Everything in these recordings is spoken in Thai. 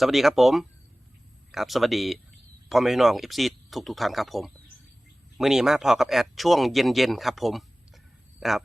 สวัสดีครับผมครับสวัสดีพ่อแม่พี่น้องเอฟซีทุกทุกท่านครับผมมื่อนี้มาพอกับแอดช่วงเย็นเย็นครับผมนะครับ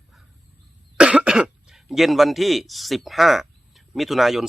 เย็นวันที่ 15 มิถุนายน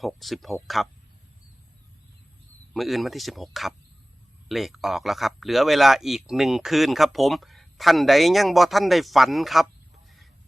2566 ครับ มืออื่นวันที่ 16 ครับ เลขออกแล้วครับ เหลือเวลาอีกหนึ่งคืนครับผมท่านใดยังบ่ท่านได้ฝันครับ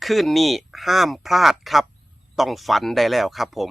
คืนนี้ห้ามพลาดครับ ต้องฝันได้แล้วครับผม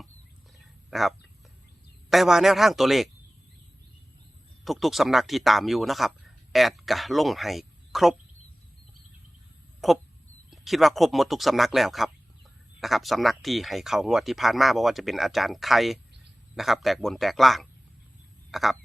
นะครับ แต่ว่าแนวทางตัวเลข ทุกๆสำนักที่ตามอยู่นะครับ แอดกะลงให้ครบ ครบ คิดว่าครบหมดทุกสำนักแล้วครับนะครับสำนักที่ให้เขางวดที่ผ่านมาบอกว่าจะเป็นอาจารย์ใครนะครับ แตกบนแตกล่างนะครับ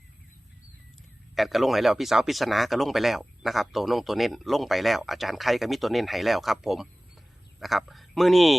แอดก็ลงให้แล้วพี่สาวปริศนาก็ลงไปแล้วนะครับตัวนงตัวเน้นลงไปแล้ว อาจารย์ใครก็มีตัวเน้นให้แล้วครับ ผมนะครับ มือนี้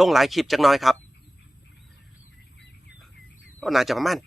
ลงหลายคลิปจังน้อยครับ ก็น่าจะประมาณ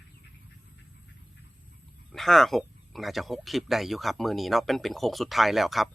ห้าหกน่าจะหกคลิปได้อยู่ครับมือนี้เนาะเป็นเป็นโค้งสุดท้ายแล้วครับ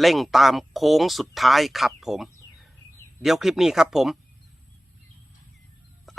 เร่งตามโค้งสุดท้ายครับผม เดี๋ยวคลิปนี้ครับผม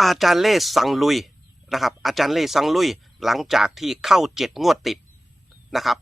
อาจารย์เล่สังลุยนะครับ อาจารย์เล่สังลุยหลังจากที่เข้าเจ็ดงวดติดนะครับ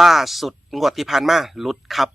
ล่าสุดงวดที่ผ่านมาหลุดครับ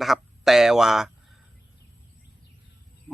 นะครับ แต่ว่า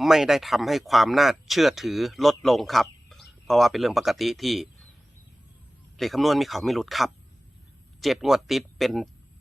ไม่ได้ทำให้ความน่าเชื่อถือลดลงครับ เพราะว่าเป็นเรื่องปกติที่เลขคำนวณมีเขาไม่หลุดครับเจ็ดงวดติดเป็น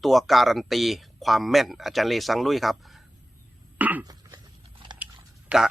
ตัวการันตีความแม่นอาจารย์เลซังลุยครับกะ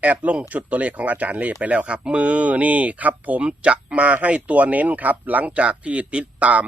แอดลงชุดตัวเลขของอาจารย์เล่ไปแล้วครับ มือนี่ครับผมจะมาให้ตัวเน้นครับ หลังจากที่ติดตาม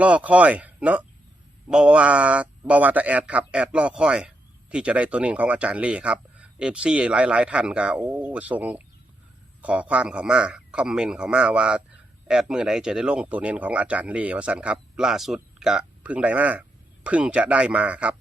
ล่อคอยเนาะบอว่าบอว่าแต่แอดครับแอดล่อคอย ที่จะได้ตัวเน้นของอาจารย์เล่ครับ เอฟซีหลายหลายๆท่านก็โอ้ส่งขอความเขามาคอมเมนต์เขามาว่าแอดมือใดจะได้ลงตัวเน้นของอาจารย์เล่วสันครับ ล่าสุดกะพึ่งได้มาพึ่งจะได้มาครับ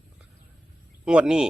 งวดนี้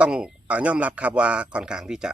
ต้องอายอมรับครับว่าค่อนข้างที่จะ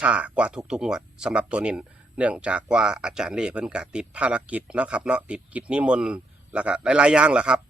ช้ากว่าทุกๆงวดสำหรับตัวนินเนื่องจากว่าอาจารย์เล่เพิ่นกะติดภารกิจเนาะครับเนาะติดกิจนิมนต์แล้วก็หลายๆอย่างแหละครับ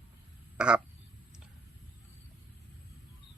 นะครับ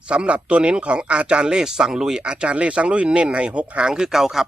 สำหรับตัวเน้นของอาจารย์เล่สั่งลุย อาจารย์เล่สั่งลุยเน้นให้หกหางคือเก่าครับ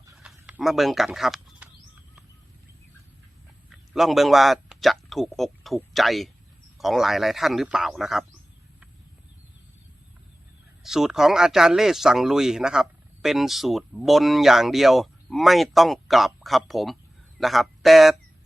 มาเบิงกันครับ ลองเบิงว่าจะถูกอกถูกใจของหลายหลายท่านหรือเปล่านะครับ สูตรของอาจารย์เล่สั่งลุยนะครับ เป็นสูตรบนอย่างเดียวไม่ต้องกลับครับผมนะครับ แต่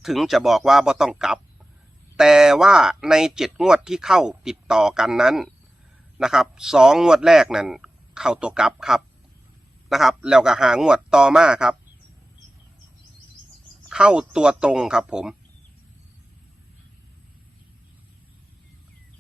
ถึงจะบอกว่าบ่ต้องกลับ แต่ว่าในเจ็ดงวดที่เข้าติดต่อกันนั้น นะครับสองงวดแรกนั้นเข้าตัวกลับครับนะครับ แล้วก็หางวดต่อมาครับ เข้าตัวตรงครับผม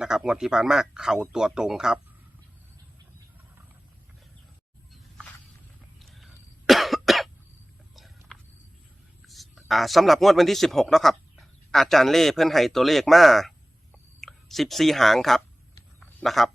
นะครับงวดที่ผ่านมาเข้าตัวตรงครับ สำหรับงวดวันที่ 16 นะครับ อาจารย์เล่เพื่อนให้ตัวเลขมา 14 หางครับนะครับ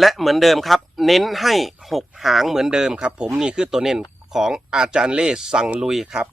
และเหมือนเดิมครับ เน้นให้6หางเหมือนเดิมครับ ผมนี่คือตัวเน้นของอาจารย์เล่สั่งลุยครับ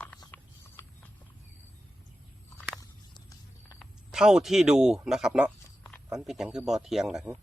เท่าที่ดูนะครับเนาะมันเป็นอย่างคือบอเทียงเหรอฮะ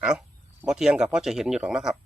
เอาบอเทียงกับพ่อจะเห็นอยู่หรอกนะครับ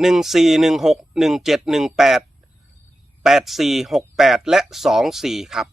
หนึ่งสี่หนึ่งหกหนึ่งเจ็ดหนึ่งแปดแปดสี่หกแปดและสองสี่ครับ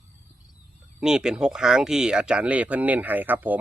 นี่เป็นหกหางที่อาจารย์เล่เพิ่นเน้นให้ครับผม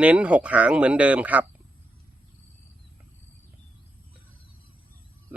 เน้นหกหางเหมือนเดิมครับ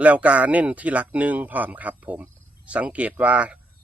แล้วการเน้นที่หลักหนึ่งพร้อมครับผม สังเกตว่า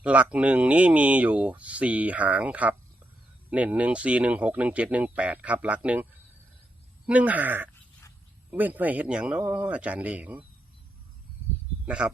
หลักหนึ่งนี่มีอยู่สี่หางครับ เน้นหนึ่งสี่หนึ่งหกหนึ่งเจ็ดหนึ่งแปดครับหลักหนึ่งหนึ่งหาเว้นไว้เฮ็ดหยังเนาะอาจารย์เหลงนะครับ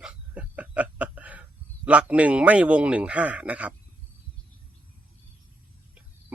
หลักหนึ่งไม่วงหนึ่งห้านะครับ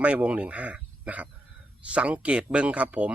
ไม่วงหนึ่งห้านะครับ สังเกตเบิ้งครับผม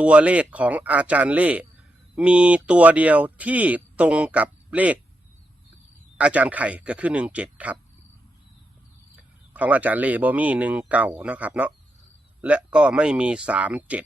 ตัวเลขของอาจารย์เล่มีตัวเดียวที่ตรงกับเลขอาจารย์ไข่ก็คือหนึ่งเจ็ดครับ ของอาจารย์เล่บ่มีหนึ่งเก่านะครับเนาะและก็ไม่มีสามเจ็ด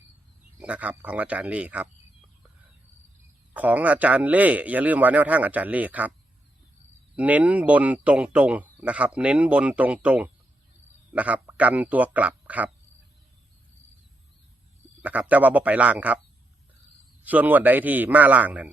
นะครับ ของอาจารย์เล่ครับ ของอาจารย์เล่อย่าลืมว่าแนวทางอาจารย์เล่ครับ เน้นบนตรงๆนะครับ เน้นบนตรงๆนะครับ กันตัวกลับครับนะครับ แต่ว่าบ่ไปล่างครับ ส่วนงวดใดที่มาล่างนั่น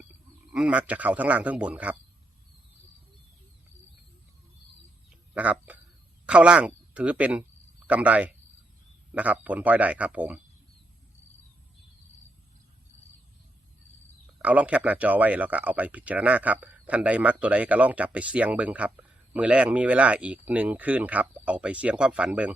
มันมักจะเข่าทั้งล่างทั้งบนครับนะครับ เข้าล่างถือเป็นกำไรนะครับ ผลพลอยได้ครับผม เอาล่องแคปหน้าจอไว้แล้วก็เอาไปพิจารณาครับ ท่านใดมักตัวใดก็ลองจับไปเสี่ยงเบิงครับ มือแรกมีเวลาอีกหนึ่งคืนครับ เอาไปเสี่ยงความฝันเบิง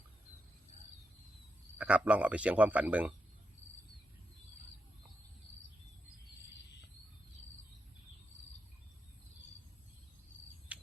นะครับลองเอาไปเสี่ยงความฝันเบิง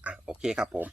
อะโอเคครับผม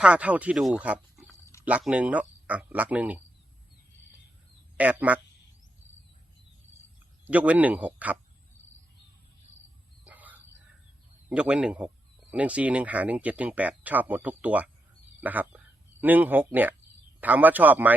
ถ้าเท่าที่ดูครับ หลักหนึ่งเนาะอะหลักหนึ่งนี่ แอดมัก ยกเว้นหนึ่งหกครับ ยกเว้นหนึ่งหกหนึ่งสี่หนึ่งหาหนึ่งเจ็ดหนึ่งแปดชอบหมดทุกตัวนะครับหนึ่งหกเนี่ย ถามว่าชอบไหม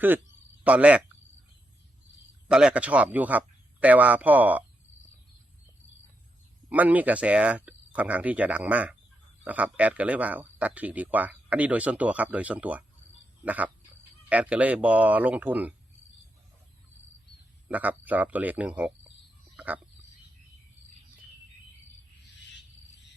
คือตอนแรก ตอนแรกก็ชอบอยู่ครับ แต่ว่าพ่อ มันมีกระแสค่อนข้างที่จะดังมากนะครับ แอดก็เลยว่าตัดทิ้งดีกว่า อันนี้โดยส่วนตัวครับ โดยส่วนตัวนะครับ แอดก็เลยบอลงทุน นะครับสำหรับตัวเลขหนึ่งหกนะครับ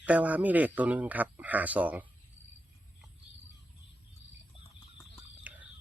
แต่ว่ามีเลขตัวหนึ่งครับหาสอง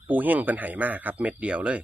ปูเฮงเป็นไหมากครับ เม็ดเดียวเลย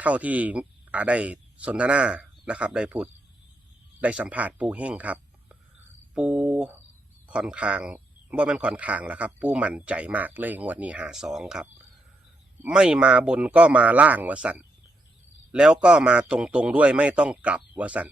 เท่าที่อาได้สนทนานะครับ ได้พูดได้สัมภาษณ์ปูเฮงครับ ปูค่อนข้างบ่แม่นค่อนข้างแหละครับ ปูมั่นใจมากเลยงวดนี้หาสองครับ ไม่มาบนก็มาล่างวะสัน แล้วก็มาตรงๆด้วยไม่ต้องกลับวสัน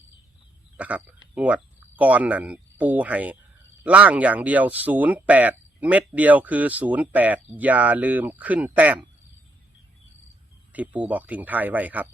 นะครับ งวดก่อนนั่นปูให้ล่างอย่างเดียว 08 เม็ดเดียวคือ 08 อย่าลืมขึ้นแต้ม ที่ปูบอกทิ้งทายไว้ครับ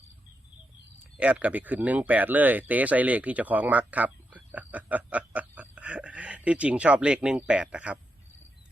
แอดกับไปขึ้นหนึ่งแปดเลย เตะใส่เลขที่จะคล้องมักครับ ที่จริงชอบเลขหนึ่งแปดนะครับ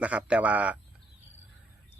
นะครับ แต่ว่า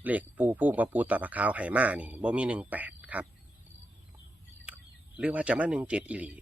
เลขปูพุ่มกับปูตับขาวไหมานี่บ่มีหนึ่งแปด หรือว่าจะมาหนึ่งเจ็ดอีหลี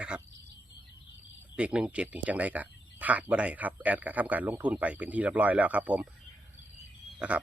นะครับเลขหนึ่งเจ็ดนี่จังไดกะพลาดบ่ได้ครับ แอดกะทำการลงทุนไปเป็นที่เรียบร้อยแล้วครับ ผมนะครับ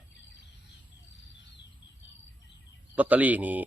ลอตเตอรี่นี้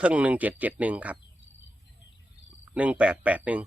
ทั้งหนึ่งเจ็ดเจ็ดหนึ่งครับหนึ่งแปดแปดหนึ่ง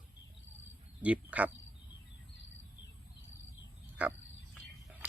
ยิบครับครับ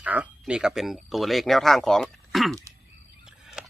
เอะนี่ก็เป็นตัวเลขแนวทางของ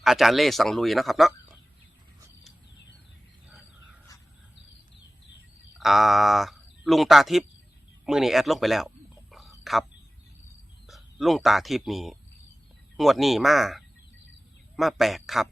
อาจารย์เล่สังลุยนะครับเนาะ อ่าลุงตาทิพย์มือนี้แอดลงไปแล้ว ครับ ลุงตาทิพย์นี่งวดนี้มา มาแปลกครับ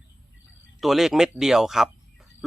ตัวเลขเม็ดเดียวครับ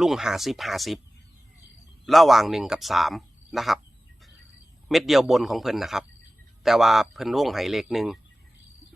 ลุงหาสิบหาสิบระหว่างหนึ่งกับสามนะครับ เม็ดเดียวบนของเพิ่นนะครับ แต่ว่าเพิ่นวงไหเลขหนึ่ง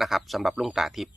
นะครับสำหรับลุงตาทิพย์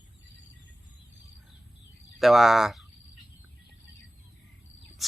แต่ว่า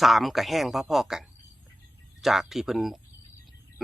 สามกับแห้งพ่อๆกัน จากที่เพิ่น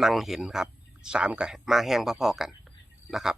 นั่งเห็นครับสามกับมาแห้งพ่อๆกันนะครับ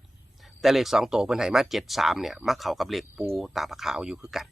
แต่เลขสองตัวเพิ่นไหมาเจ็ดสามเนี่ยมาเข้ากับเลขปูตาปะขาวอยู่คือกัน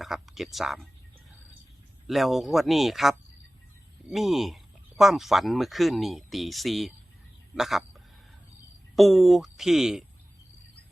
นะครับเจ็ดสามแล้วงวดนี้ครับ มีความฝันเมื่อคืนนี่ตีซีนะครับ ปูที่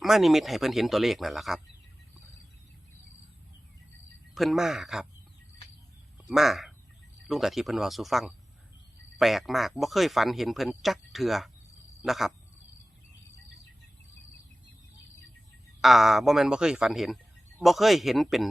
มานิมิตให้เพิ่นเห็นตัวเลขนั่นแหละครับ เพิ่นมาครับ มาลุงแต่ที่เพิ่นวาสูฟัง แปลกมากบ่เคยฝันเห็นเพิ่นจักเถื่อนะครับ อ่าบ่แมนบ่เคยฝันเห็นบ่เคยเห็นเป็น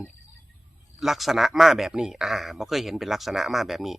ลักษณะมาแบบนี้ อ่าบ่เคยเห็นเป็นลักษณะมาแบบนี้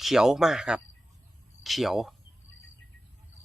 เขียวมากครับ เขียว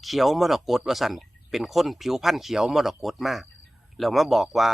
เขียวมรกตว่าสันเป็นคนผิวพันธุ์เขียวมรกตมากแล้วมาบอกว่า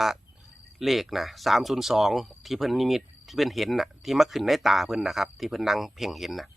เลขนะสามศูนย์สองที่เพิ่นนิมิตที่เพิ่นเห็นน่ะ ที่มาขึ้นในตาเพิ่นนะครับ ที่เพิ่นนั่งเพ่งเห็นน่ะ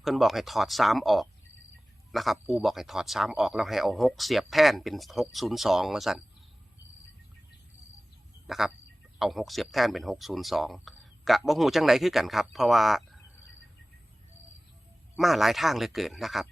เพิ่นบอกให้ถอดสามออกนะครับปูบอกให้ถอดสามออกแล้วให้เอาหกเสียบแท่นเป็นหกศูนย์สองว่าสันนะครับ เอาหกเสียบแท่นเป็นหกศูนย์สองกะบ่หูจังไหนคือกันครับ เพราะว่า มาหลายทางเลยเกินนะครับ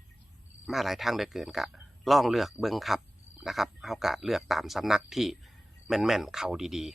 มาหลายทางเลยเกินกะล่องเลือกเบิ้งครับนะครับเฮากะเลือกตามสำนักที่แม่นๆเขาดี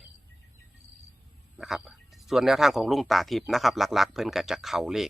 ๆนะครับ ส่วนแนวทางของลุงตาทิพย์นะครับ หลักๆ เพิ่นก็จะเข่าเลข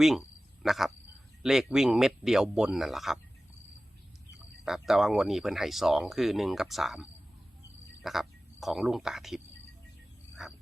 วิ่ง นะครับ เลขวิ่งเม็ดเดียวบนนั่นแหละครับนะครับแต่ว่างวดนี้เพิ่นให้สองคือหนึ่งกับสามนะครับ ของลุงตาทิพย์ครับ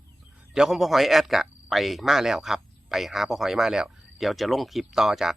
เดี๋ยวของพ่อหอยแอดกะไปมาแล้วครับ ไปหาพ่อหอยมาแล้ว เดี๋ยวจะลงคลิปต่อจาก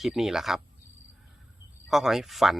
คลิปนี้แหละครับพ่อหอยฝัน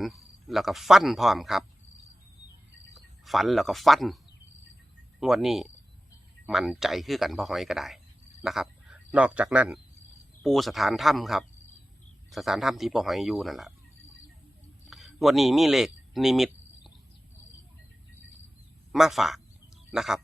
แล้วก็ฟันพร้อมครับ ฝันแล้วก็ฟัน งวดนี้ มันใจคือกันพ่อหอยก็ได้นะครับ นอกจากนั้น ปูสถานถ้ำครับ สถานถ้ำที่พ่อหอยอยู่นั่นแหละงวดนี้มีเลขนิมิต มาฝากนะครับ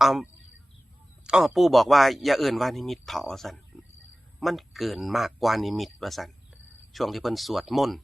อ่าอ๋อปูบอกว่าอย่าเอื่นว่านิมิตถอสันมันเกินมากกว่านิมิตว่าสันช่วงที่เพิ่นสวดมนต์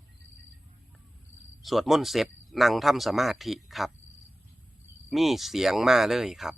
สวดมนต์เสร็จนั่งทำสมาธิครับ มีเสียงมาเลยครับ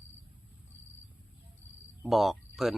บอกเพิ่น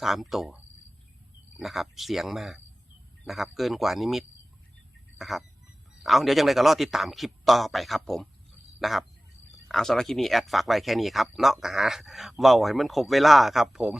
สามตัว นะครับ เสียงมากนะครับ เกินกว่านิมิตนะครับ เอาเดี๋ยวยังไงก็รอติดตามคลิปต่อไปครับผมนะครับ เอาสำหรับคลิปนี้แอดฝากไว้แค่นี้ครับเนาะกะฮะเว้าให้มันครบเวลาครับผม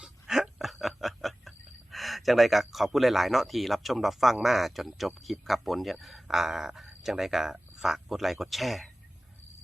จังใดก็ขอบคุณหลาย ๆ เนาะที่รับชมรับฟังมาจนจบคลิปครับผมยอ่าจังใดก็ฝากกดไลค์กดแชร์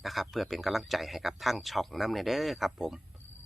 นะครับ เพื่อเป็นกำลังใจให้กับทั้งช่องน้ำเนเด้อครับผม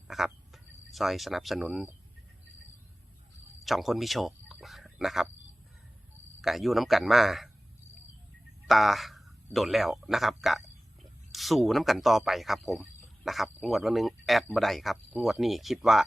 นะครับซอยสนับสนุน ช่องคนมีโชคนะครับกะยู่น้ำกันมา ตาโดนแล้วนะครับ กะสู่น้ำกันต่อไปครับ ผมนะครับ งวดวันหนึงแอดบ่ได้ครับ งวดนี้คิดว่า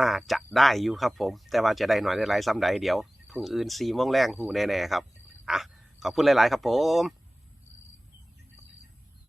น่าจะได้อยู่ครับ ผม แต่ว่าจะได้หน่อยได้หลายซ้ำใดเดี๋ยวพรุ่งอื่นซีโมงแรงหูแน่ๆครับอะขอบคุณหลาย ๆ ครับผม